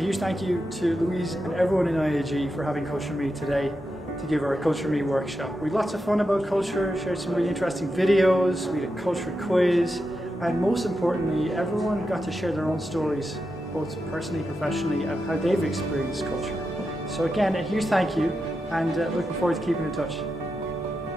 huge thank you to Louise and everyone in IAG for having CultureMee today to give our CultureMee workshop. We had lots of fun about culture, shared some really interesting videos, we had a culture quiz, and most importantly, everyone got to share their own stories, both personally, professionally, of how they've experienced culture. So again, a huge thank you, and uh, looking forward to keeping in touch.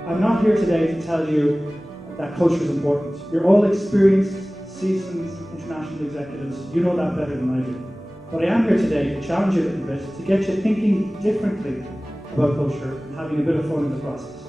I'm not here today to tell you that culture is important. You're all experienced, seasoned international executives. You know that better than I do. But I am here today to challenge you a little bit, to get you thinking differently about culture and having a bit of fun in the process.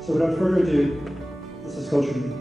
So without further ado, this is CultureMee.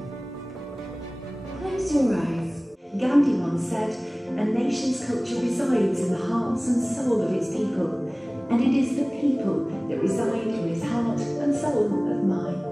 Close your eyes. Gandhi once said, a nation's culture resides in the hearts and soul of its people, and it is the people that reside in its heart and soul of mine.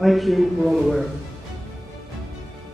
IQ, we're all aware.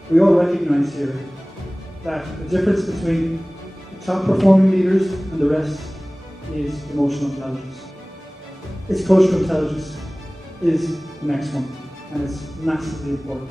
We all recognise here that the difference between the top performing leaders and the rest is emotional intelligence. It's cultural intelligence is the next one, and it's massively important.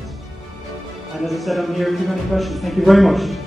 And as I said, I'm here if you have any questions. Thank you very much.